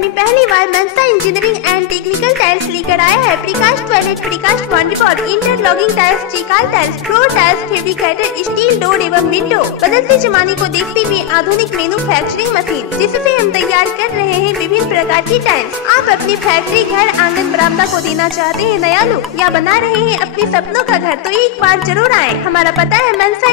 में पहली बार Mansa engineering and technical tiles लेकर आया है। Precast toilet precast boundary interlocking tiles चिकाल tiles floor tiles fabricated steel door एवं विंडो बदलते जमाने को देखते हुए आधुनिक मैन्युफैक्चरिंग मशीन जिससे हम तैयार कर रहे हैं विभिन्न प्रकार की टाइल्स आप अपनी फैक्ट्री घर आँगन बरामदा को देना चाहते हैं नया लुक या बना रहे हैं अपने सपनों का घर तो एक बार ज़रूर आए। हमारा पता है Mansa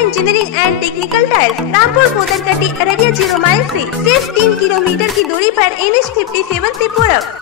engineering and technical tiles Rampur Modarkati Araria zero mile ऐसी सिर्फ़ तीन किलोमीटर की दूरी पर एन एच फिफ्टी सेवन से पूरब।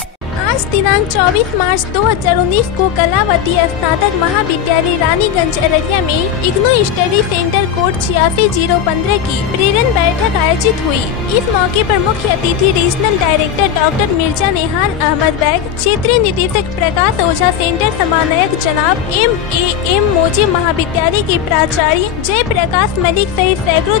आज दिनांक 24 मार्च 2019 को कलावती स्नातक महाविद्यालय रानीगंज अररिया में इग्नो स्टडी सेंटर कोड छियासी ज़ीरो पंद्रह की प्रेरण बैठक आयोजित हुई। इस मौके पर मुख्य अतिथि regional director doctor Mirza Nehal Ahmad Baig, क्षेत्रीय निदेशक प्रकाश ओझा सेंटर समन्वयक जनाब एम ए एम मोजे महाविद्यालय के प्राचार्य जय प्रकाश मलिक सहित सैकड़ों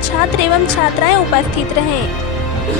छात्र एवं छात्राएँ उपस्थित रहे। इस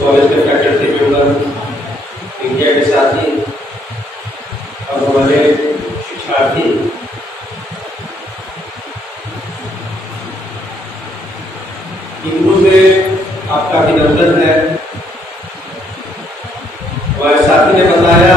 कॉलेज के फैकल्टी मेंबर इंडिया के साथ और हमारे शिक्षार्थी इग्नू से आपका अभिनंदन है। हमारे साथी ने बताया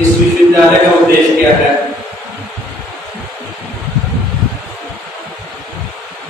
इस विश्वविद्यालय का उद्देश्य क्या है।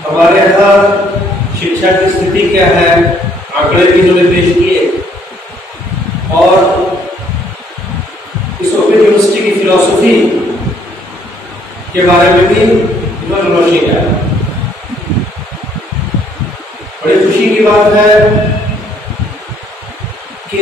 हमारे यहाँ शिक्षा की स्थिति क्या है? आंकड़े भी उन्होंने पेश किए। और इस ओपन यूनिवर्सिटी की फिलोसफी के बारे में भी इन्होंने रोशनी किया। बड़ी खुशी की बात है कि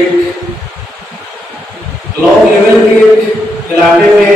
एक ब्लॉक लेवल के इलाके में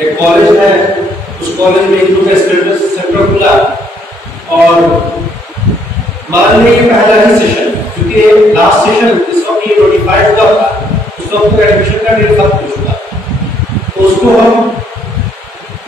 एक कॉलेज है। उस कॉलेज में हिंदू का सेंटर खुला और मान लीजिए पहला ही सेशन क्योंकि लास्ट सेशन इस वक्त ये नोटिफाइड हुआ था उस वक्त तो एडमिशन का डेट खत्म हो चुका तो उसको हम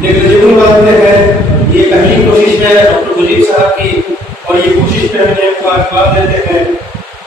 नेग्लिजिबल मानते हैं ये पहली कोशिश है डॉक्टर मुजीब साहब की और ये कोशिश पे हमने जवाब देते हैं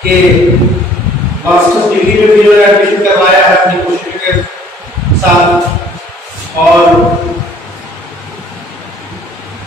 कि मास्टर्स डिग्री में भी उन्होंने एडमिशन करवाया है अपनी कोशिश के साथ और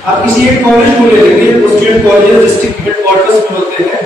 आप किसी एक कॉलेज को ले लेंगे स्टूडेंट कॉलेज डिस्ट्रिक्ट हेडक्वार्टर्स में होते हैं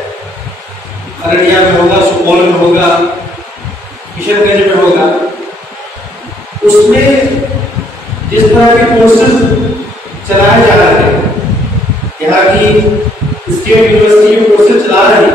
अररिया में होगा सुपौल में होगा किशनगंज में होगा उसमें जिस तरह के कोर्सेज चलाए जा रहे हैं यहाँ यूनिवर्सिटी जो कोर्सेज चला रही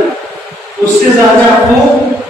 उससे ज़्यादा आपको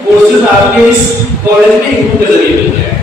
कोर्सेज आपके इस कॉलेज में इनपुट के ज़रिए मिल जाए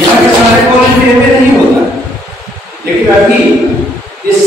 यहाँ के सारे कॉलेज में नहीं होता। लेकिन अभी इस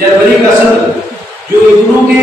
जनवरी का सत्र, जो इग्नू के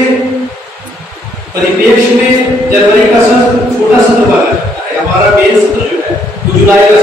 परिपेक्ष में जनवरी का सत्र, छोटा सत्र जाता है। हमारा मेन सत्र जो है, वो जुलाई का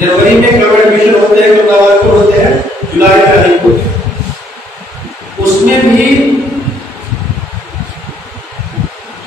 जनवरी में कब एडमिशन होते हैं, कब नवंबर होते हैं? जुलाई में अधिक होते हैं। उसमें भी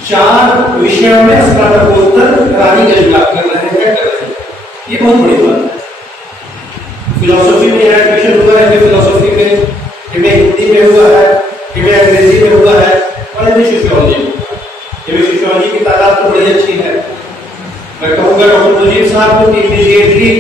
चार विषयों में स्नातकोत्तर कार्य में कर रहे हैं कर रहे हैं? ये बहुत बड़ी बात है। फिलोसफी में एडमिशन हुआ है फिलोसफी में हमें हिंदी में हुआ है हमें अंग्रेज़ी में हुआ है और हमें सोशियोलॉजी में हमें सोशियोलॉजी की तादाद तो बड़ी अच्छी है मैं कहूँगा डॉक्टर मुजीब साहब को कि इमीडिएटली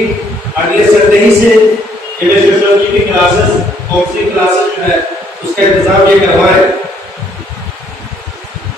अगले संडे ही से हमें सोशियोलॉजी की क्लासेस काउंसलिंग क्लासेस जो है उसका इंतज़ाम ये करवाए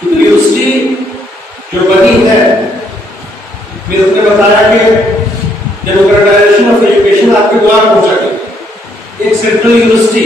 यूनिवर्सिटी जो बनी है फिर उसने बताया कि डेमोक्रेटाइजेशन ऑफ़ एजुकेशन आपके द्वार पहुँचा के एक सेंट्रल यूनिवर्सिटी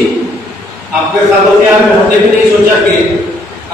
आपके खाबोतिया में हमने भी नहीं सोचा कि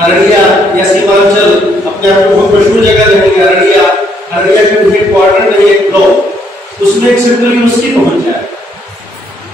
अररिया या सीमांचल अपने आप को बहुत मशहूर जगह रहेंगे अररिया अररिया के हेड क्वार्टर में एक ब्लॉक उसमें एक सेंट्रल यूनिवर्सिटी पहुँच जाए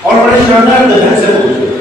और बड़े शानदार ढंग से पहुँचे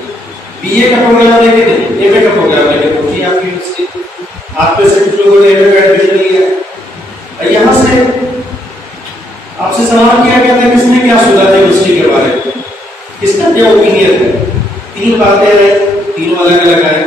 बीए का प्रोग्राम लेके नहीं एमए का प्रोग्राम लेके पहुँची आपकी यूनिवर्सिटी आप में से कुछ लोगों ने एमए का एडमिशन लिया। यहाँ से आपसे सवाल किया गया था किसने क्या सोचा था यूनिवर्सिटी के बारे में। किसका क्या ओपिनियन है? तीन बातें हैं, तीनों अलग अलग आए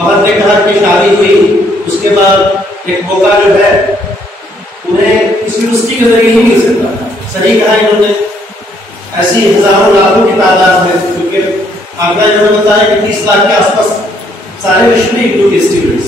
महंत ने कहा कि शादी हुई, उसके बाद एक मौका जो है, उन्हें इस यूनिवर्सिटी के ज़रिए ही मिल सकता सही कहा इन्होंने। ऐसी हज़ारों लाखों की तादाद में क्योंकि आंकड़ा इन्होंने बताया कि तीस लाख के आसपास सारे विश्व में इग्नू के स्टूडेंट्स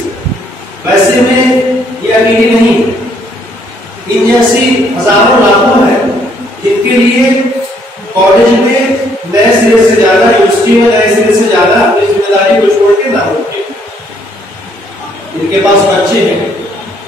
वैसे में ये अकेली नहीं इन जैसी हज़ारों लाखों है, जिनके लिए कॉलेज में नए सिरे से ज़्यादा यूनिवर्सिटी में नए सिरे से ज़्यादा अपनी ज़िम्मेदारी को छोड़ के ना उठे इनके पास बच्चे हैं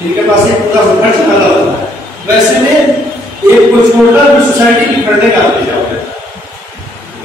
इनके पास एक पूरा खर्च लगा हुआ है। वैसे में एक को छोड़कर सोसाइटी बिखरने का हमेशा होता है।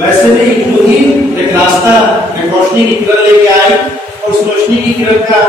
वैसे में एक ही एक रास्ता एक रोशनी की किरण लेके आई और उस रोशनी की किरण का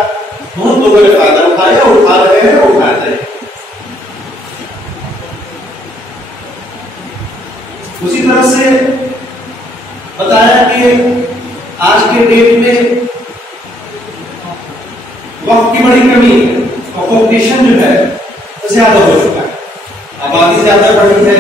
बहुत लोगों ने फ़ायदा उठाया, उठा रहे हैं, उठा रहे हैं। उसी तरह से बताया कि आज के डेट में वक्त की बड़ी कमी है कॉम्पिटिशन जो है ज़्यादा हो चुका है। आबादी ज़्यादा बढ़ी है,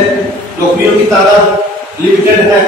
नौकरियों की तादाद लिमिटेड है।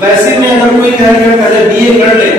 वैसे में अगर कोई कहे कि पहले बीए कर ले।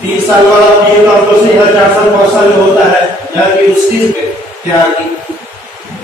तीन साल वाला बीए का तो से यहाँ चार साल, पाँच साल में होता है। यहाँ यूनिवर्सिटीज में क्या की।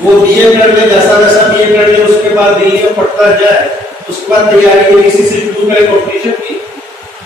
वो बीए कर ले, जैसा वैसा बीए कर ले, उसके बाद दिल्ली में पढ़ता जाए, उसके बाद तैयारी किसी से शुरू करे कॉम्पिटिशन की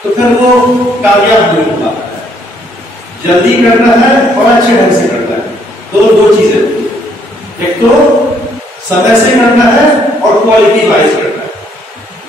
तो फिर वो कामयाब नहीं हो पाता है जल्दी करना है और अच्छे ढंग से करना है। दो दो चीज़ें एक तो समय से करना है और क्वालिटी वाइज करना है।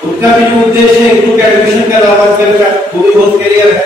उनका भी जो उद्देश्य है ग्रुप एडमिशन का नामांकन का वो भी बहुत क्लियर है।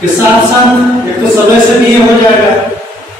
के साथ साथ एक तो समय से भी ये हो जाएगा,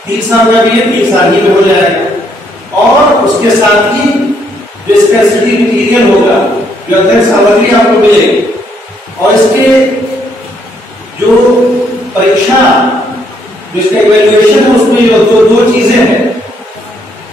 तीन साल का भी ये तीन साल ही में हो जाएगा। और उसके साथ ही जो स्पेसिफिक मटीरियल होगा, जो अध्ययन सामग्री आपको मिलेगी, और इसके जो परीक्षा, जो इसका इवेल्युएशन है, उसमें जो दो दो चीज़ें हैं,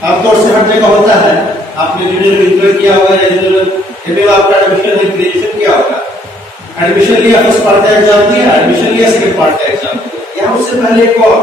आमतौर से हर जगह होता है। आपने जूनियर इंटर किया होगा या जूनियर एमए आपका एडमिशन है ग्रेजुएशन किया होगा एडमिशन लिया फ़र्स्ट पार्ट का एग्ज़ाम दिया एडमिशन लिया सेकंड पार्ट का एग्ज़ाम दिया। या उससे पहले एक और,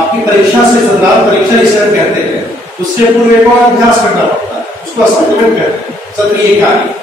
आपकी परीक्षा से संदर्भ परीक्षा इसे कहते हैं, उससे पूर्व एक और अभ्यास करना पड़ता है। उसको असाइनमेंट कहते हैं, सत्रीय कार्य।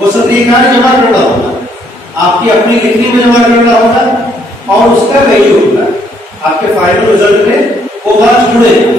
वो सत्रीय कार्य जमा करना होगा आपकी अपनी लिखनी में जमा करना होगा और उसका वैल्यू होता है। आपके फाइनल रिज़ल्ट में वो बात जुड़ेगा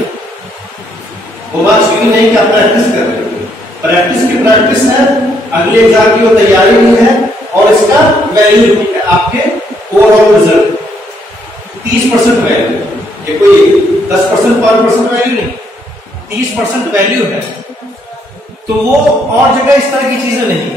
आप प्रैक्टिस कर रहे हो। प्रैक्टिस की प्रैक्टिस है, अगले एग्ज़ाम की वो तैयारी नहीं है, और इसका वैल्यू नहीं है, आपके ओवरऑल रिज़ल्ट तीस परसेंट वैल्यू ये कोई दस परसेंट, पाँच परसेंट वैल्यू नहीं। तीस परसेंट वैल्यू है। तो वो और जगह इस तरह की चीज़ें नहीं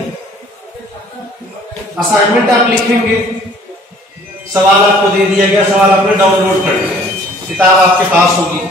असाइनमेंट आप लिखेंगे, सवाल आपको दे दिया गया, सवाल आपने डाउनलोड कर लिया किताब आपके पास होगी।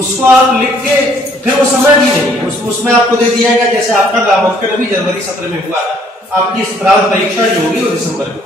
उसको आप लिख के फिर वो समय भी नहीं उस, उसमें आपको दे दिया गया जैसे आपका नामांकन अभी जनवरी सत्र में हुआ है। आपकी स्प्रांत परीक्षा जो होगी वो दिसंबर में।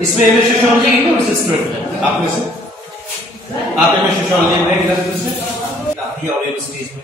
इसमें एम एस सोशोलॉजी की कौन सी स्टूडेंट आप में से? आप एम एस सोशोलॉजी में यूनिवर्सिटीज में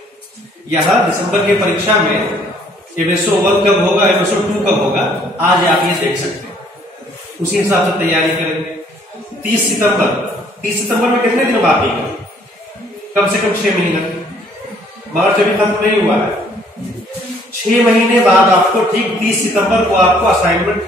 यहाँ दिसंबर की परीक्षा में एमएसओ वन कब होगा एमएसओ टू कब होगा आज आप ये देख सकते हैं। उसी हिसाब से तैयारी करेंगे। तीस सितंबर। तीस सितंबर में कितने दिन बाकी है? कम से कम छह महीना। मार्च अभी खत्म नहीं हुआ है। छह महीने बाद आपको ठीक तीस सितंबर को आपको असाइनमेंट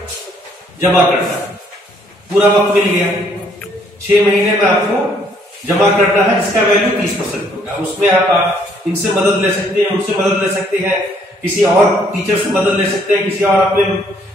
जमा करना है। पूरा वक्त मिल गया। छह महीने में आपको जमा करना है, जिसका वैल्यू तीस परसेंट होगा उसमें आप इनसे मदद ले सकते हैं, उनसे मदद ले सकते हैं, किसी और टीचर से मदद ले सकते हैं, किसी और अपने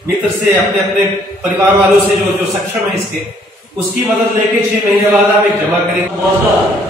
मित्र से, अपने अपने परिवार वालों से जो जो सक्षम है इसके, उसकी मदद लेके छह महीने बाद आप एक जमा करेंगे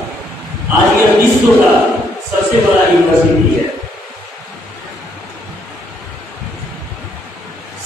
आज यह विश्व का सबसे बड़ा यूनिवर्सिटी है।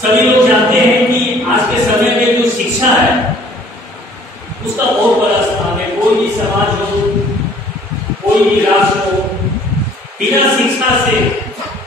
सभी लोग जानते हैं कि आज के समय में जो शिक्षा है, उसका बहुत बड़ा स्थान है। कोई भी समाज हो, कोई भी राष्ट्र हो, बिना शिक्षा से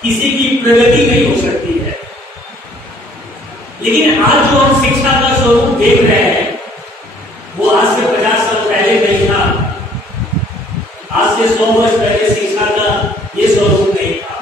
किसी की प्रगति नहीं हो सकती है। लेकिन आज जो हम शिक्षा का स्वरूप देख रहे हैं, वो आज से पचास आज से सौ वर्ष पहले शिक्षा का ये स्वरूप नहीं था।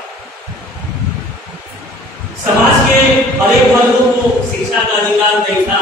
समाज के अनेक वर्गों को शिक्षा का अधिकार नहीं था।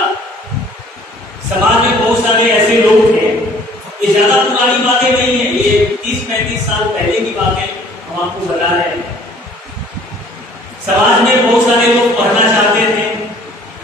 समाज में बहुत सारे ऐसे लोग थे, ये ज़्यादा पुरानी बातें नहीं है, ये तीस पैंतीस साल पहले की बातें हम आपको बता रहे हैं। समाज में बहुत सारे लोग पढ़ना चाहते थे,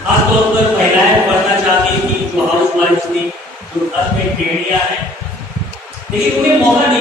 खासतौर पर महिलाएँ पढ़ना चाहती थी, जो हाउस वाइफ थी, जो घर में है। लेकिन उन्हें मौका नहीं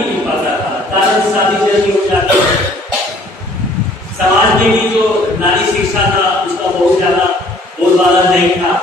अलग नहीं था।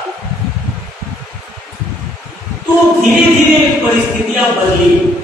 तो धीरे धीरे परिस्थितियाँ बदली।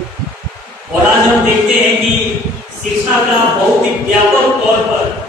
और आज हम देखते हैं कि शिक्षा का बहुत ही व्यापक तौर पर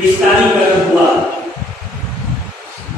विस्तारीकरण हुआ।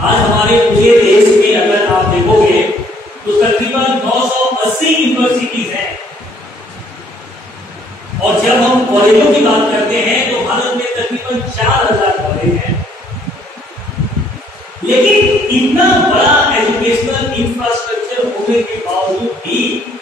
आज हमारे पूरे देश में अगर आप देखोगे तो तकरीबन 980 यूनिवर्सिटीज हैं। और जब हम कॉलेजों की बात करते हैं तो भारत में तकरीबन 4000 कॉलेज हैं। लेकिन इतना बड़ा एजुकेशनल इंफ्रास्ट्रक्चर होने के बावजूद भी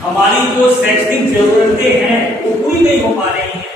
हमारी जो शैक्षणिक जरूरतें हैं, वो पूरी नहीं हो पा रही हैं।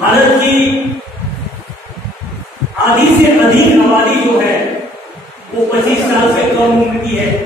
भारत की आधी से अधिक आबादी जो है, वो 25 साल से कम उम्र की है।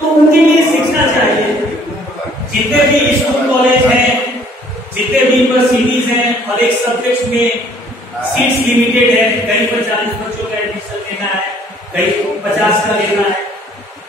तो उनके लिए शिक्षा चाहिए। जितने भी स्कूल, कॉलेज हैं जितने भी यूनिवर्सिटीज हैं और एक सब्जेक्ट में सीट्स लिमिटेड है कहीं पर चालीस बच्चों का एडमिशन लेना है कहीं पचास का लेना है।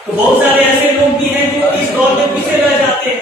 तो बहुत सारे ऐसे लोग भी हैं जो इस दौर में पीछे रह जाते हैं।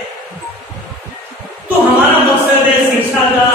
तो हमारा मकसद है शिक्षा का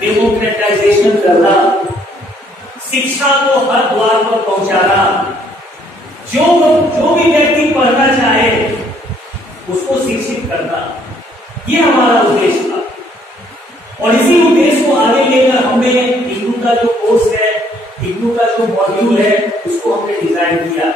डेमोक्रेटाइजेशन करना, शिक्षा को हर द्वार पर पहुंचाना। जो जो भी व्यक्ति पढ़ना चाहे, उसको शिक्षित करना। ये हमारा उद्देश्य था। और इसी उद्देश्य को आगे लेकर हमने इग्नू का जो कोर्स है इग्नू का जो मॉड्यूल है, उसको हमने डिज़ाइन किया।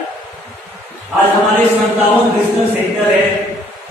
आज हमारे संतावन रीजनल सेंटर है,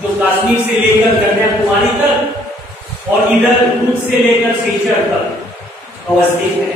जो कश्मीर से लेकर कन्याकुमारी तक और इधर दूध से लेकर सिलचर तक अवस्थित है।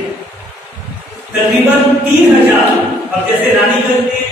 तकरीबन तीन हज़ार, अब जैसे रानीगंज में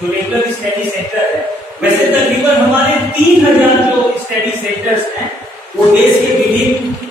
जो रेगुलर स्टडी सेंटर है, वैसे तकरीबन हमारे तीन हज़ार जो स्टडी सेंटर्स हैं, वो देश के विभिन्न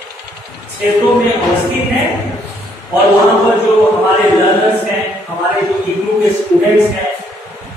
क्षेत्रों में अवस्थित है और वहाँ पर जो हमारे लर्नर्स हैं, हमारे जो इग्नू के स्टूडेंट्स हैं,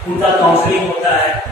उनका काउंसलिंग होता है।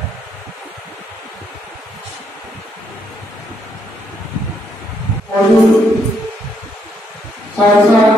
साथ साथ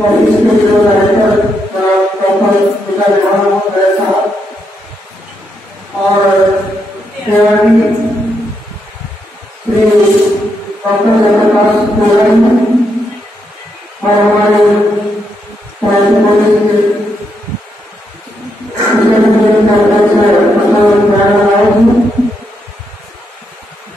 डायरेक्टर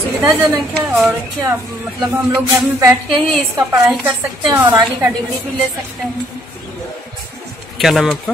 सुविधाजनक है और क्या मतलब हम लोग घर में बैठ के ही इसका पढ़ाई कर सकते हैं और आगे का डिग्री भी ले सकते हैं। क्या नाम है आपका?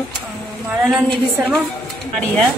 हमारा नाम निधि शर्मा। हमारी है।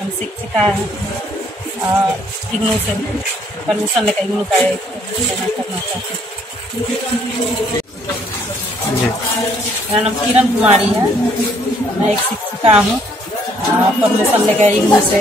हम शिक्षिका हैं। इग्नू से परमिशन लेकर इग्नू का करना चाहते हैं। मेरा नाम किरण कुमारी है। मैं एक शिक्षिका हूँ। परमिशन लेकर इग्नू से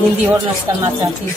हिंदी ऑनर्स करना चाहती हूँ।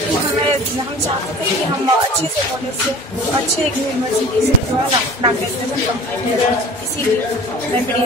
हमें हम चाहते थे कि हम अच्छे से कॉलेज से अच्छे एक यूनिवर्सिटी से जो है ना अपना ग्रेजुएशन कंप्लीट करें इसीलिए मैं बड़ी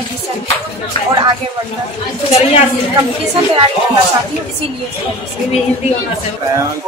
एडमिशन और आगे बढ़ना कंपटीशन तैयारी करना चाहती हूँ इसीलिए हिंदी होना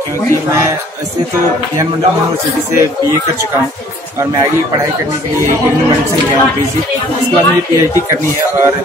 क्योंकि मैं ऐसे तो ज्ञान मंडल यूनिवर्सिटी से बी कर चुका हूँ। और मैं आगे पढ़ाई करने के लिए यूनिवर्सिटी गया हूँ पी उसके बाद मुझे पी करनी है और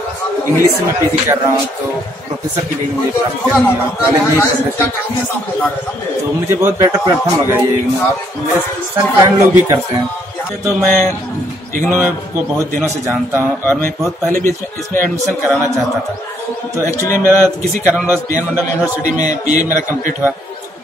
इंग्लिश से मैं पी कर रहा हूँ तो प्रोफेसर के लिए मुझे प्राप्त करनी है कॉलेज में प्रोफेसर करनी है। तो मुझे बहुत बेटर प्लेटफॉर्म लगा ये इग्नू मेरे सारे फ्रेंड लोग भी करते हैं। तो मैं इग्नू को बहुत दिनों से जानता हूँ, और मैं बहुत पहले भी इसमें इसमें एडमिशन कराना चाहता था। तो एक्चुअली मेरा किसी कारणवश बी एन मंडल यूनिवर्सिटी में बी मेरा कंप्लीट हुआ।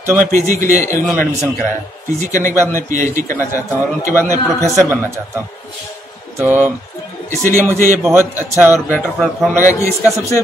तो मैं पीजी के लिए इग्नू में एडमिशन कराया। पीजी करने के बाद मैं पीएचडी करना चाहता हूँ और उनके बाद मैं प्रोफेसर बनना चाहता हूँ। तो इसीलिए मुझे ये बहुत अच्छा और बेटर प्लेटफॉर्म लगा कि इसका सबसे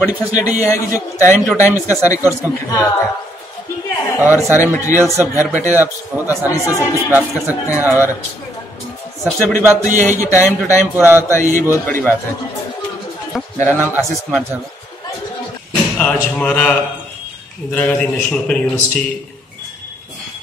बड़ी फैसिलिटी ये है कि जो टाइम टू टाइम इसका सारे कोर्स कंप्लीट हो जाता है। और सारे मटेरियल सब घर बैठे आप बहुत आसानी से सब कुछ प्राप्त कर सकते हैं और सबसे बड़ी बात तो ये है कि टाइम टू टाइम पूरा होता है, यही बहुत बड़ी बात है। मेरा नाम आशीष कुमार झा आज हमारा Indira Gandhi national open university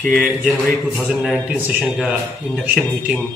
के जनवरी 2019 सेशन का induction meeting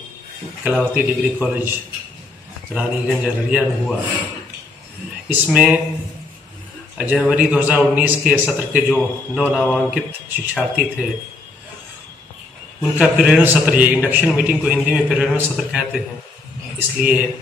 Kalavati degree college Raniganj, Araria में हुआ। इसमें जनवरी 2019 के सत्र के जो नौ नामांकित शिक्षार्थी थे, उनका प्रेरण सत्र, ये इंडक्शन मीटिंग को हिंदी में प्रेरण सत्र कहते हैं। इसलिए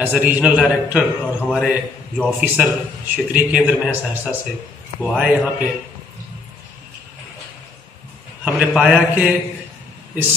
एज अ रीजनल डायरेक्टर और हमारे जो ऑफिसर क्षेत्रीय केंद्र में है सहरसा से वो आए यहाँ पे। हमने पाया कि इस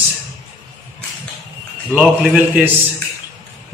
ब्लॉक लेवल के इस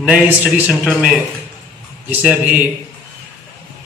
नए स्टडी सेंटर में, जिसे अभी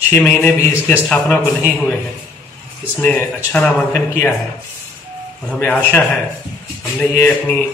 छः महीने भी इसके स्थापना को नहीं हुए हैं, इसने अच्छा नामांकन किया है। और हमें आशा है, हमने ये अपनी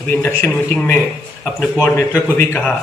अभी इंडक्शन मीटिंग में अपने कोऑर्डिनेटर को भी कहा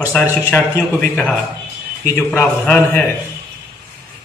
और सारे शिक्षार्थियों को भी कहा कि जो प्रावधान है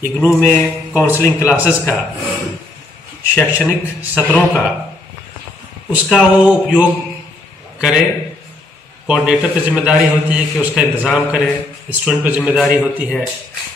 इग्नू में काउंसलिंग क्लासेस का, शैक्षणिक सत्रों का, उसका वो उपयोग करे। कोऑर्डिनेटर पर ज़िम्मेदारी होती है कि उसका इंतज़ाम करें। स्टूडेंट पर ज़िम्मेदारी होती है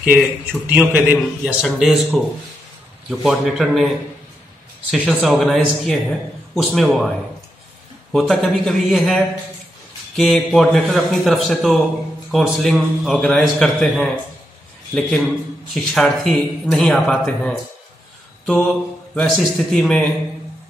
कि छुट्टियों के दिन या संडेज को जो कोऑर्डिनेटर ने सेशंस ऑर्गेनाइज किए हैं, उसमें वो आए। होता कभी कभी ये है कि कोऑर्डिनेटर अपनी तरफ़ से तो काउंसलिंग ऑर्गेनाइज करते हैं लेकिन शिक्षार्थी नहीं आ पाते हैं। तो वैसी स्थिति में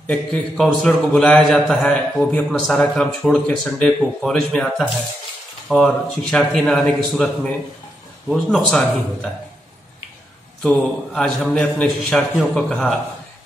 एक काउंसलर को बुलाया जाता है, वो भी अपना सारा काम छोड़ के संडे को कॉलेज में आता है और शिक्षार्थी न आने की सूरत में वो नुकसान ही होता है। तो आज हमने अपने शिक्षार्थियों को कहा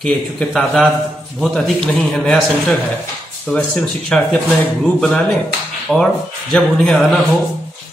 कि चूँकि तादाद बहुत अधिक नहीं है, नया सेंटर है तो वैसे शिक्षार्थी अपना एक ग्रुप बना लें और जब उन्हें आना हो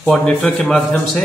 कोऑर्डिनेटर के माध्यम से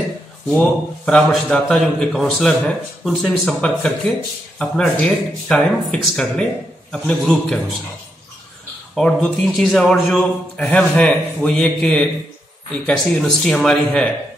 वो परामर्शदाता जो उनके काउंसलर हैं, उनसे भी संपर्क करके अपना डेट टाइम फिक्स कर ले अपने ग्रुप के अनुसार। और दो तीन चीज़ें और जो अहम हैं, वो ये कि एक ऐसी यूनिवर्सिटी हमारी है,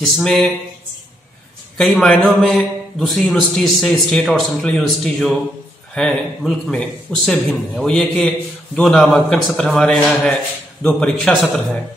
जिसमें कई मायनों में दूसरी यूनिवर्सिटी से स्टेट और सेंट्रल यूनिवर्सिटी जो है मुल्क में, उससे भिन्न है। वो ये कि दो नामांकन सत्र हमारे यहाँ है, दो परीक्षा सत्र है।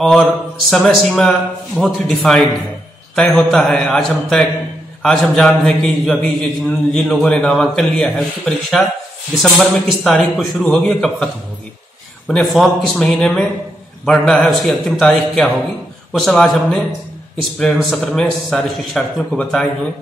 और समय सीमा बहुत ही डिफाइंड है। तय होता है, आज हम तय, आज हम जान रहे हैं कि जो अभी जिन जिन लोगों ने नामांकन लिया है उसकी परीक्षा दिसंबर में किस तारीख को शुरू होगी और कब खत्म होगी। उन्हें फॉर्म किस महीने में भरना है, उसकी अंतिम तारीख क्या होगी, वो सब आज हमने इस प्रेरण सत्र में सारे शिक्षार्थियों को बताए हैं।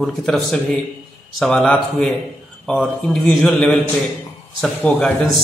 उनकी तरफ़ से भी सवालात हुए और इंडिविजुअल लेवल पे सबको गाइडेंस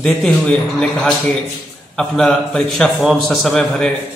देते हुए हमने कहा कि अपना परीक्षा फॉर्म समय भरें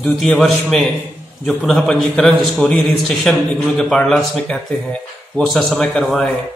द्वितीय वर्ष में जो पुनः पंजीकरण जिसको री रजिस्ट्रेशन इग्नू के पार्लांस में कहते हैं, वो समय करवाएँ।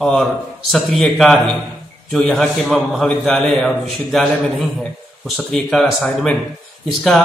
और सत्रीय कार्य जो यहाँ के महाविद्यालय और विश्वविद्यालय में नहीं है, वो सत्रीय कार्य असाइनमेंट इसका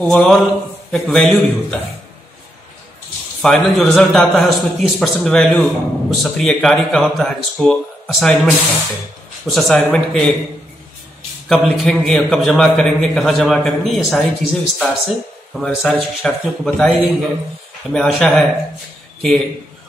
ओवरऑल एक वैल्यू भी होता है। फाइनल जो रिज़ल्ट आता है, उसमें तीस परसेंट वैल्यू उस सक्रिय कार्य का होता है, जिसको असाइनमेंट कहते हैं। उस असाइनमेंट के कब लिखेंगे और कब जमा करेंगे, कहाँ जमा करेंगे, ये सारी चीज़ें विस्तार से हमारे सारे शिक्षार्थियों को बताई गई हैं। हमें आशा है कि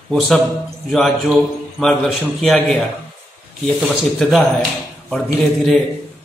वो सब जो आज जो मार्गदर्शन किया गया, कि ये तो बस इब्तदा है और धीरे धीरे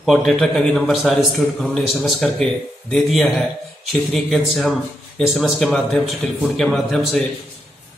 कोऑर्डिनेटर का भी नंबर सारे स्टूडेंट को हमने एसएमएस करके दे दिया है। क्षेत्रीय केंद्र से हम एसएमएस के माध्यम से, टेलीफोन के माध्यम से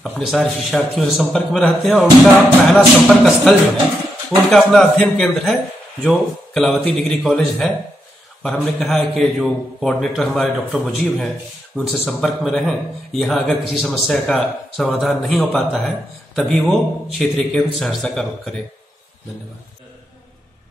अपने सारे शिक्षार्थियों से संपर्क में रहते हैं और उनका पहला संपर्क स्थल जो है उनका अपना अध्ययन केंद्र है जो कलावती डिग्री कॉलेज है, और हमने कहा है कि जो कोऑर्डिनेटर हमारे डॉक्टर मुजीब हैं, उनसे संपर्क में रहें। यहाँ अगर किसी समस्या का समाधान नहीं हो पाता है, तभी वो क्षेत्रीय केंद्र सहरसा का रुख करें। धन्यवाद।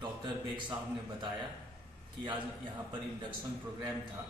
डॉक्टर बेग साहब ने बताया कि आज यहाँ पर इंडक्शन प्रोग्राम था,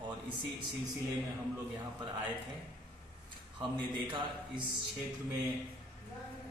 और इसी सिलसिले में हम लोग यहाँ पर आए थे। हमने देखा इस क्षेत्र में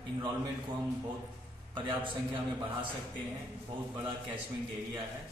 इनरोलमेंट को हम बहुत पर्याप्त संख्या में बढ़ा सकते हैं। बहुत बड़ा कैचमेंट एरिया है।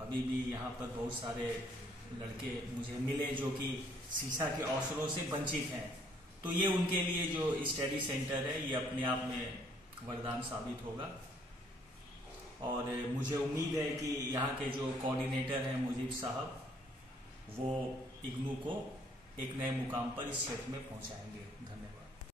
अभी भी यहाँ पर बहुत सारे लड़के मुझे मिले जो कि शीशा के अवसरों से वंचित हैं। तो ये उनके लिए जो स्टडी सेंटर है, ये अपने आप में वरदान साबित होगा। और मुझे उम्मीद है कि यहाँ के जो कोऑर्डिनेटर हैं, मुजीब साहब, वो इग्नू को एक नए मुकाम पर इस क्षेत्र में पहुंचाएँगे।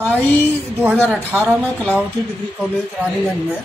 आई 2018 में कलावती डिग्री कॉलेज रानीगंज में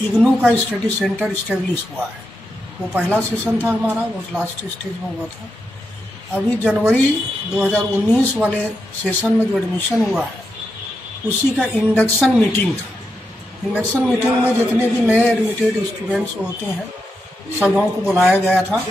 इग्नू का स्टडी सेंटर स्टेब्लिश हुआ है। वो पहला सेशन था हमारा, वो लास्ट स्टेज में हुआ था। अभी जनवरी 2019 वाले सेशन में जो एडमिशन हुआ है, उसी का इंडक्शन मीटिंग था। इंडक्शन मीटिंग में जितने भी नए एडमिटेड स्टूडेंट्स होते हैं, सबों को बुलाया गया था।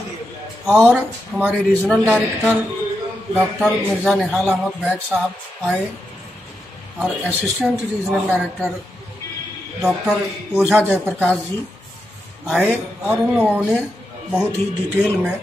और हमारे regional director doctor Mirza Nihal Ahmad Baig sahab आए। और assistant regional director doctor Ojha Jaiprakash ji आए और उन लोगों ने बहुत ही डिटेल में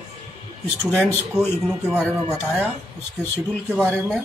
स्टूडेंट्स को इग्नू के बारे में बताया, उसके शेड्यूल के बारे में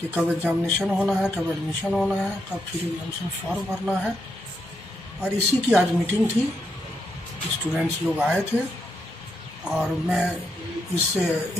कि कब एग्जामिनेशन होना है, कब एडमिशन होना है, कब फिर एग्जामिनेशन फॉर्म भरना है। और इसी की आज मीटिंग थी स्टूडेंट्स लोग आए थे और मैं इस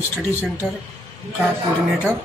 स्टडी सेंटर का कोऑर्डिनेटर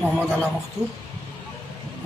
मोहम्मद अला मखतूर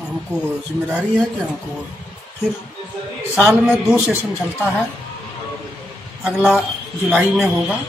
हमको ज़िम्मेदारी है कि हमको फिर साल में दो सेशन चलता है। अगला जुलाई में होगा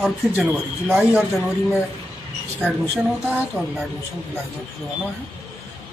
और फिर जनवरी। जुलाई और जनवरी में इसका एडमिशन होता है तो अगला एडमिशन जुलाई में फिर होना है।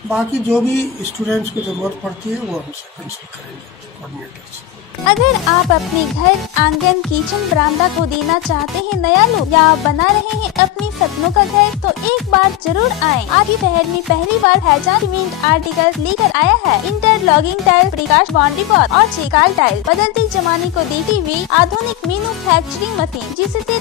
बाकी जो भी स्टूडेंट्स को ज़रूरत पड़ती है, वो हमसे कंसल्ट करेंगे कोऑर्डिनेटर से। अगर आप अपने घर आँगन, किचन, बरामदा को देना चाहते हैं नया लुक, या आप बना रहे हैं अपने सपनों का घर तो एक बार ज़रूर आएँ। ही शहर में पहली बार हैजान सीमेंट आर्टिकल लेकर आया है। Interlocking tile, precast boundary wall और चिकाल टाइल। बदलते जमाने को देखते हुए आधुनिक मैन्युफैक्चरिंग मशीन जिससे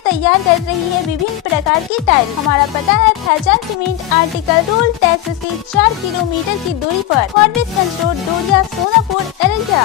तैयार कर रही है विभिन्न प्रकार की टाइल। हमारा पता है Faizan cement article toll tax ऐसी चार किलोमीटर की दूरी आरोप रोड डोरिया सोनापुर अररिया।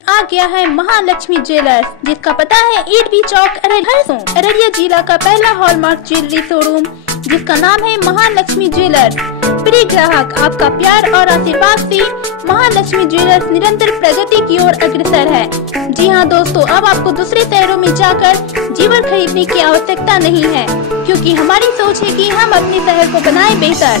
आ गया है महालक्ष्मी ज्वेलर्स, जिसका पता है ईट बी चौक अररिया जिला का पहला हॉलमार्क ज्वेलरी शोरूम जिसका नाम है महालक्ष्मी ज्वेलर्स। प्रिय ग्राहक, आपका प्यार और आशीर्वाद से महालक्ष्मी ज्वेलर्स निरंतर प्रगति की ओर अग्रसर है। जी हाँ दोस्तों, अब आपको दूसरे शहरों में जाकर जीवन खरीदने की आवश्यकता नहीं है। क्योंकि हमारी सोच है कि हम अपने शहर को बनाए बेहतर।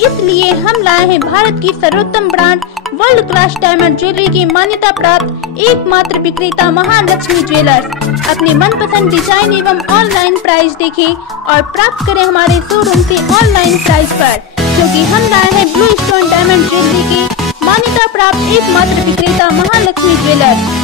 इसलिए हम लाए हैं भारत की सर्वोत्तम brand world class diamond jewellery की मान्यता प्राप्त, एकमात्र विक्रेता महालक्ष्मी ज्वेलर्स अपने मनपसंद डिज़ाइन एवं ऑनलाइन प्राइस देखें और प्राप्त करें हमारे शोरूम से ऑनलाइन प्राइस पर। क्योंकि हम लाए हैं ब्लू स्टोन डायमंड ज्वेलरी की मान्यता प्राप्त, एकमात्र विक्रेता महालक्ष्मी ज्वेलर्स